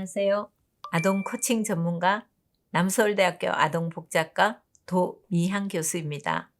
안녕하세요. 아동 코칭 전문가 남서울대학교 아동복지학과 도미향 교수입니다.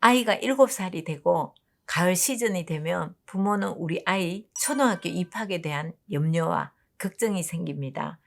아이가 7살이 되고 가을 시즌이 되면 부모는 우리 아이 초등학교 입학에 대한 염려와 걱정이 생깁니다.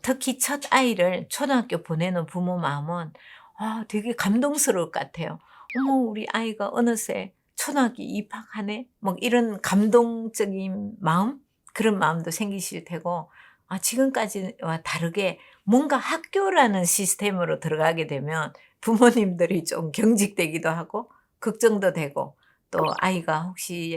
특히 첫 아이를 초등학교 보내는 부모 마음은 아, 되게 감동스러울 것 같아요. 어머, 우리 아이가 어느새 초등학교 입학하네? 뭐 이런 감동적인 마음? 그런 마음도 생기실 테고, 아, 지금까지와 다르게 뭔가 학교라는 시스템으로 들어가게 되면 부모님들이 좀 경직되기도 하고, 걱정도 되고, 또 아이가 혹시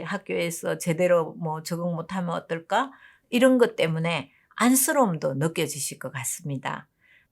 학교에서 제대로 뭐 적응 못하면 어떨까? 이런 것 때문에 안쓰러움도 느껴지실 것 같습니다.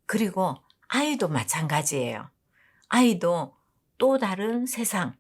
그리고 아이도 마찬가지예요. 아이도 또 다른 세상,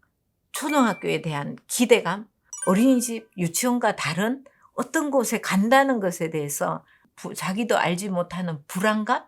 초등학교에 대한 기대감, 어린이집, 유치원과 다른 어떤 곳에 간다는 것에 대해서 부- 자기도 알지 못하는 불안감?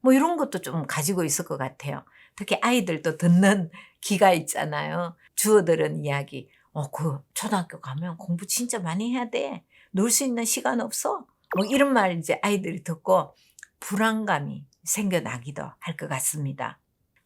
뭐 이런 것도 좀 가지고 있을 것 같아요. 특히 아이들도 듣는 기가 있잖아요. 주어 들은 이야기. 어, 그 초등학교 가면 공부 진짜 많이 해야 돼. 놀 수 있는 시간 없어. 뭐 이런 말 이제 아이들이 듣고 불안감이 생겨나기도 할 것 같습니다.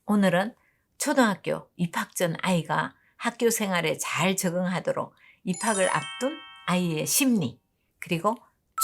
오늘은 초등학교 입학 전 아이가 학교 생활에 잘 적응하도록 입학을 앞둔 아이의 심리, 그리고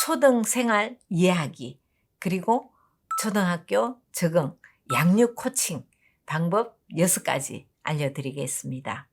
초등 생활 이해하기, 그리고 초등학교 적응, 양육 코칭 방법 6가지 알려드리겠습니다.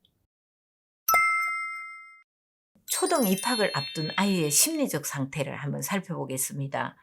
초등 입학을 앞둔 아이의 심리적 상태를 한번 살펴보겠습니다.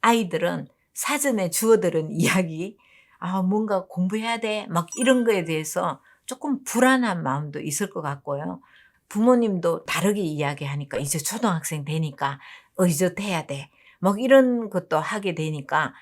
아이들은 사전에 주어들은 이야기, 아, 뭔가 공부해야 돼, 막 이런 거에 대해서 조금 불안한 마음도 있을 것 같고요. 부모님도 다르게 이야기하니까 이제 초등학생 되니까 의젓해야 돼. 뭐 이런 것도 하게 되니까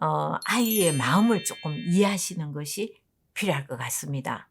어, 아이의 마음을 조금 이해하시는 것이 필요할 것 같습니다.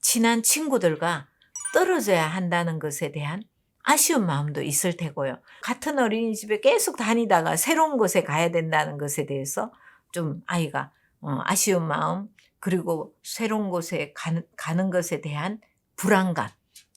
친한 친구들과 떨어져야 한다는 것에 대한 아쉬운 마음도 있을 테고요. 같은 어린이집에 계속 다니다가 새로운 곳에 가야 된다는 것에 대해서 좀 아이가 어, 아쉬운 마음 그리고 새로운 곳에 가는, 가는 것에 대한 불안감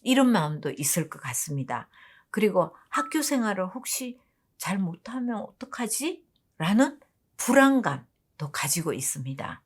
이런 마음도 있을 것 같습니다. 그리고 학교 생활을 혹시 잘 못하면 어떡하지? 라는 불안감도 가지고 있습니다.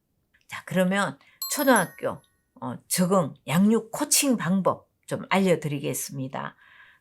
자, 그러면 초등학교 어, 적응, 양육 코칭 방법 좀 알려드리겠습니다.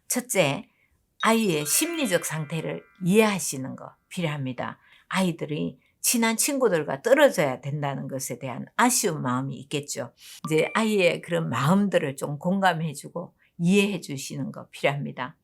첫째, 아이의 심리적 상태를 이해하시는 거 필요합니다. 아이들이 친한 친구들과 떨어져야 된다는 것에 대한 아쉬운 마음이 있겠죠. 이제 아이의 그런 마음들을 좀 공감해주고 이해해 주시는 거 필요합니다.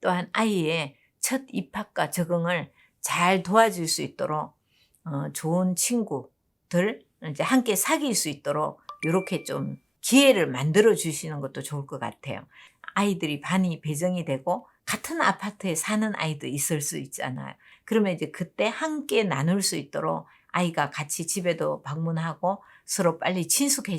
또한 아이의 첫 입학과 적응을 잘 도와줄 수 있도록 어, 좋은 친구들 이제 함께 사귈 수 있도록 이렇게 좀 기회를 만들어 주시는 것도 좋을 것 같아요. 아이들이 반이 배정이 되고 같은 아파트에 사는 아이도 있을 수 있잖아요. 그러면 이제 그때 함께 나눌 수 있도록 아이가 같이 집에도 방문하고 서로 빨리 친숙해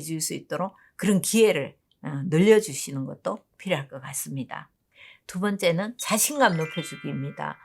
질 수 있도록 그런 기회를 어, 늘려주시는 것도 필요할 것 같습니다. 두 번째는 자신감 높여주기입니다.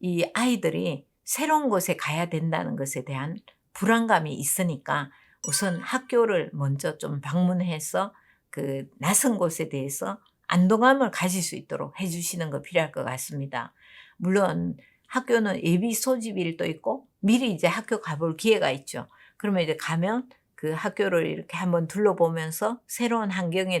이 아이들이 새로운 곳에 가야 된다는 것에 대한 불안감이 있으니까 우선 학교를 먼저 좀 방문해서 그 낯선 곳에 대해서 안동감을 가질 수 있도록 해주시는 거 필요할 것 같습니다. 물론 학교는 예비 소집일도 있고 미리 이제 학교 가볼 기회가 있죠. 그러면 이제 가면 그 학교를 이렇게 한번 둘러보면서 새로운 환경에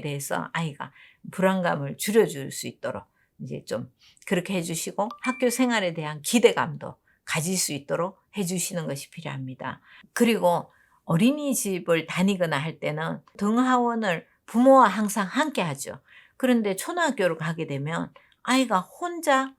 대해서 아이가 불안감을 줄여줄 수 있도록 이제 좀 그렇게 해주시고 학교 생활에 대한 기대감도 가질 수 있도록 해주시는 것이 필요합니다. 그리고 어린이집을 다니거나 할 때는 등하원을 부모와 항상 함께 하죠. 그런데 초등학교를 가게 되면 아이가 혼자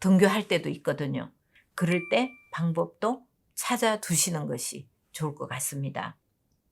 등교할 때도 있거든요. 그럴 때 방법도 찾아 두시는 것이 좋을 것 같습니다.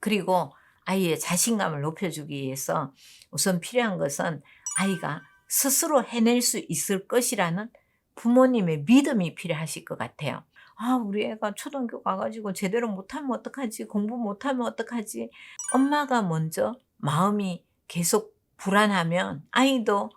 그리고 아이의 자신감을 높여주기 위해서 우선 필요한 것은 아이가 스스로 해낼 수 있을 것이라는 부모님의 믿음이 필요하실 것 같아요. 아, 우리 애가 초등학교 가가지고 제대로 못하면 어떡하지? 공부 못하면 어떡하지? 엄마가 먼저 마음이 계속 불안하면 아이도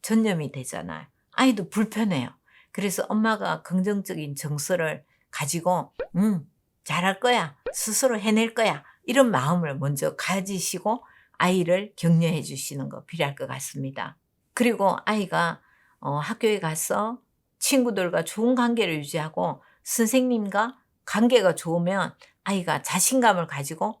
전념이 되잖아요. 아이도 불편해요. 그래서 엄마가 긍정적인 정서를 가지고, 음, 잘할 거야. 스스로 해낼 거야. 이런 마음을 먼저 가지시고 아이를 격려해 주시는 거 필요할 것 같습니다. 그리고 아이가 어, 학교에 가서 친구들과 좋은 관계를 유지하고 선생님과 관계가 좋으면 아이가 자신감을 가지고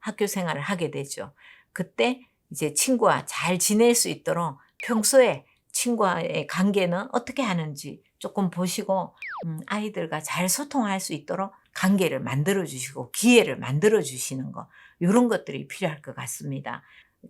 학교 생활을 하게 되죠. 그때 이제 친구와 잘 지낼 수 있도록 평소에 친구와의 관계는 어떻게 하는지 조금 보시고 음, 아이들과 잘 소통할 수 있도록 관계를 만들어 주시고 기회를 만들어 주시는 거 이런 것들이 필요할 것 같습니다.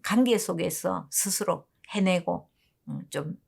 관계 속에서 스스로 해내고 음, 좀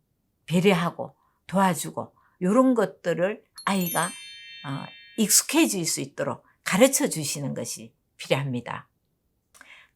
배려하고 도와주고 이런 것들을 아이가 어, 익숙해질 수 있도록 가르쳐 주시는 것이 필요합니다.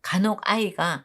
간혹 아이가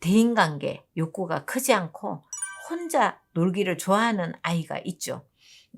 대인관계 욕구가 크지 않고 혼자 놀기를 좋아하는 아이가 있죠.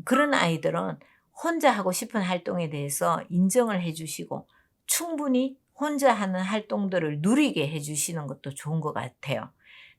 그런 아이들은 혼자 하고 싶은 활동에 대해서 인정을 해주시고 충분히 혼자 하는 활동들을 누리게 해주시는 것도 좋은 것 같아요.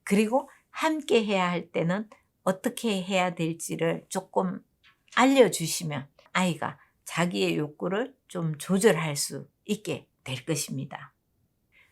그리고 함께 해야 할 때는 어떻게 해야 될지를 조금 알려주시면 아이가 자기의 욕구를 좀 조절할 수 있게 될 것입니다.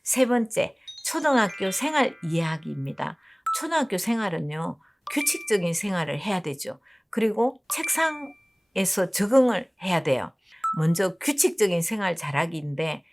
세 번째, 초등학교 생활 이야기입니다. 초등학교 생활은요, 규칙적인 생활을 해야 되죠. 그리고 책상에서 적응을 해야 돼요. 먼저 규칙적인 생활 잘하기인데,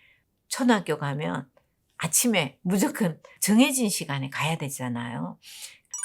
초등학교 가면 아침에 무조건 정해진 시간에 가야 되잖아요.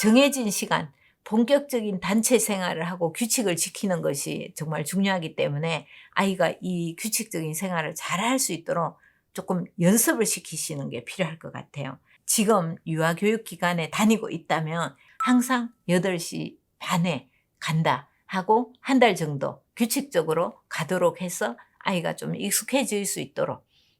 정해진 시간, 본격적인 단체 생활을 하고 규칙을 지키는 것이 정말 중요하기 때문에 아이가 이 규칙적인 생활을 잘 할 수 있도록 조금 연습을 시키시는 게 필요할 것 같아요. 지금 유아교육기관에 다니고 있다면 항상 8시 반에 간다 하고 한 달 정도 규칙적으로 가도록 해서 아이가 좀 익숙해질 수 있도록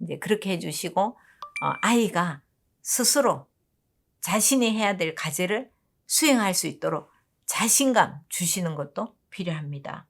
이제 그렇게 해주시고 어, 아이가 스스로 자신이 해야 될 과제를 수행할 수 있도록 자신감 주시는 것도 필요합니다.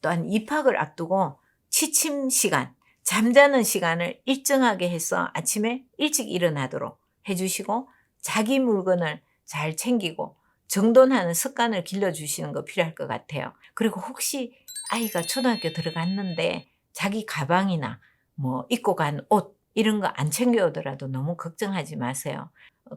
또한 입학을 앞두고 취침 시간, 잠자는 시간을 일정하게 해서 아침에 일찍 일어나도록 해주시고 자기 물건을 잘 챙기고 정돈하는 습관을 길러주시는 거 필요할 것 같아요. 그리고 혹시 아이가 초등학교 들어갔는데 자기 가방이나 뭐 입고 간 옷 이런 거 안 챙겨오더라도 너무 걱정하지 마세요.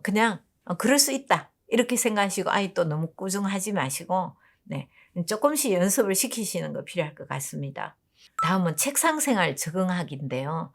그냥 어, 그럴 수 있다. 이렇게 생각하시고 아이 또 너무 꾸중하지 마시고 네, 조금씩 연습을 시키시는 거 필요할 것 같습니다. 다음은 책상 생활 적응하기인데요.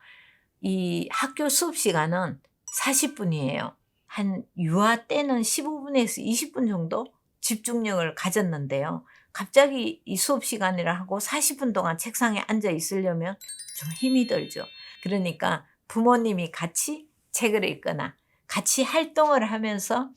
이 학교 수업 시간은 40분이에요. 한 유아 때는 15분에서 20분 정도 집중력을 가졌는데요. 갑자기 이 수업 시간이라 하고 40분 동안 책상에 앉아 있으려면 좀 힘이 들죠. 그러니까 부모님이 같이 책을 읽거나 같이 활동을 하면서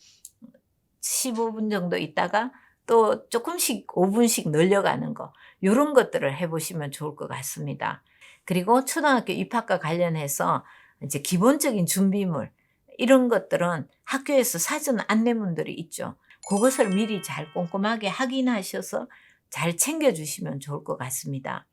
15분 정도 있다가 또 조금씩 5분씩 늘려가는 거 이런 것들을 해보시면 좋을 것 같습니다. 그리고 초등학교 입학과 관련해서 이제 기본적인 준비물 이런 것들은 학교에서 사전 안내문들이 있죠. 그것을 미리 잘 꼼꼼하게 확인하셔서 잘 챙겨주시면 좋을 것 같습니다.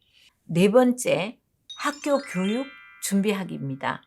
네 번째, 학교 교육 준비하기입니다.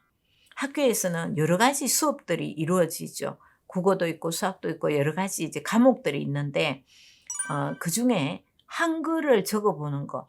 학교에서는 여러 가지 수업들이 이루어지죠. 국어도 있고 수학도 있고 여러 가지 이제 과목들이 있는데 어, 그 중에 한글을 적어보는 거,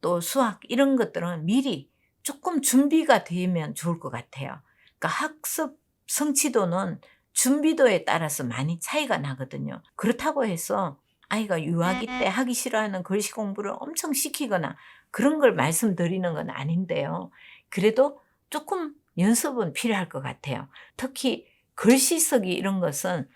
또 수학 이런 것들은 미리 조금 준비가 되면 좋을 것 같아요. 그러니까 학습 성취도는 준비도에 따라서 많이 차이가 나거든요. 그렇다고 해서 아이가 유아기 때 하기 싫어하는 글씨 공부를 엄청 시키거나 그런 걸 말씀드리는 건 아닌데요. 그래도 조금 연습은 필요할 것 같아요. 특히 글씨 쓰기 이런 것은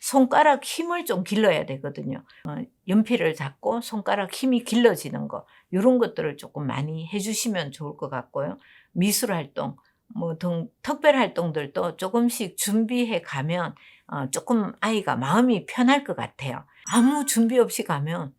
손가락 힘을 좀 길러야 되거든요. 어, 연필을 잡고 손가락 힘이 길러지는 거 이런 것들을 조금 많이 해주시면 좋을 것 같고요. 미술 활동, 뭐 등, 특별 활동들도 조금씩 준비해 가면 어, 조금 아이가 마음이 편할 것 같아요. 아무 준비 없이 가면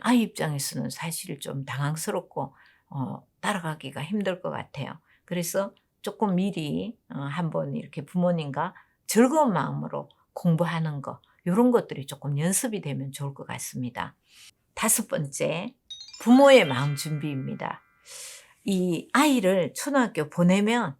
아이 입장에서는 사실 좀 당황스럽고 어, 따라가기가 힘들 것 같아요. 그래서 조금 미리 어, 한번 이렇게 부모님과 즐거운 마음으로 공부하는 거 이런 것들이 조금 연습이 되면 좋을 것 같습니다. 다섯 번째, 부모의 마음 준비입니다. 이 아이를 초등학교 보내면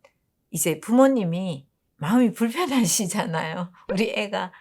이제 부모님이 마음이 불편하시잖아요. 우리 애가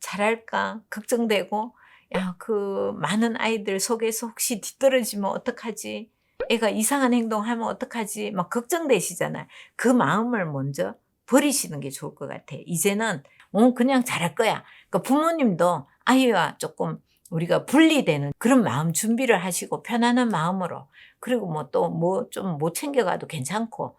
잘할까 걱정되고 야 그 많은 아이들 속에서 혹시 뒤떨어지면 어떡하지? 애가 이상한 행동하면 어떡하지? 막 걱정되시잖아요. 그 마음을 먼저 버리시는 게 좋을 것 같아. 이제는 어, 그냥 잘할 거야. 그러니까 부모님도 아이와 조금 우리가 분리되는 그런 마음 준비를 하시고 편안한 마음으로 그리고 뭐 또 뭐 좀 못 챙겨가도 괜찮고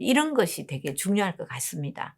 이런 것이 되게 중요할 것 같습니다.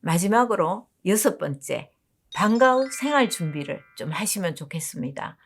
마지막으로 여섯 번째, 방과 후 생활 준비를 좀 하시면 좋겠습니다.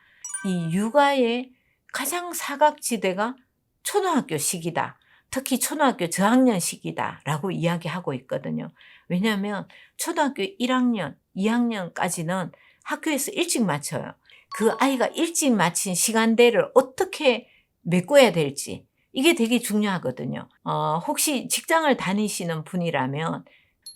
이 육아의 가장 사각지대가 초등학교 시기다. 특히 초등학교 저학년 시기다라고 이야기하고 있거든요. 왜냐하면 초등학교 1학년, 2학년까지는 학교에서 일찍 마쳐요. 그 아이가 일찍 마친 시간대를 어떻게 메꿔야 될지 이게 되게 중요하거든요. 어, 혹시 직장을 다니시는 분이라면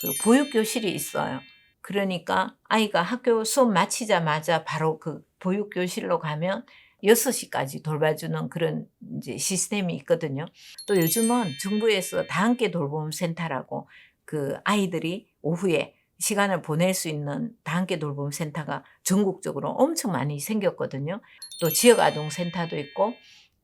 그 보육교실이 있어요. 그러니까 아이가 학교 수업 마치자마자 바로 그 보육교실로 가면 6시까지 돌봐주는 그런 이제 시스템이 있거든요. 또 요즘은 정부에서 다 함께 돌봄 센터라고 그 아이들이 오후에 시간을 보낼 수 있는 다 함께 돌봄 센터가 전국적으로 엄청 많이 생겼거든요. 또 지역 아동 센터도 있고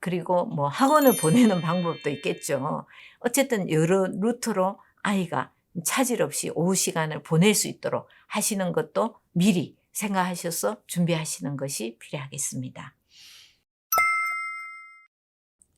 그리고 뭐 학원을 보내는 방법도 있겠죠. 어쨌든 여러 루트로 아이가 차질 없이 오후 시간을 보낼 수 있도록 하시는 것도 미리 생각하셔서 준비하시는 것이 필요하겠습니다.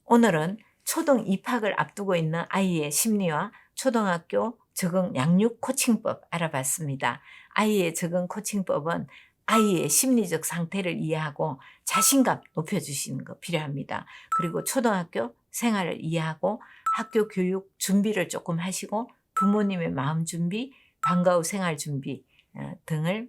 오늘은 초등 입학을 앞두고 있는 아이의 심리와 초등학교 적응 양육 코칭법 알아봤습니다. 아이의 적응 코칭법은 아이의 심리적 상태를 이해하고 자신감 높여주시는 거 필요합니다. 그리고 초등학교 생활을 이해하고 학교 교육 준비를 조금 하시고 부모님의 마음 준비, 방과 후 생활 준비 어, 등을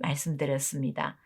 말씀드렸습니다.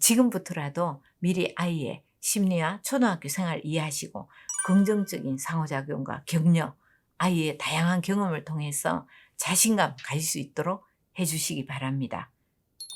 지금부터라도 미리 아이의 심리와 초등학교 생활 이해하시고 긍정적인 상호작용과 격려, 아이의 다양한 경험을 통해서 자신감 가질 수 있도록 해주시기 바랍니다.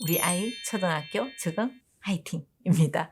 우리 아이 초등학교 적응 화이팅입니다.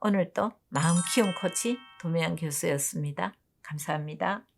오늘도 마음 키움 코치 도매양 교수였습니다. 감사합니다.